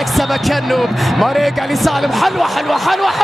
يكسب كنوب. ماريجا لسالم. حلوة حلوة حلوة حلوة.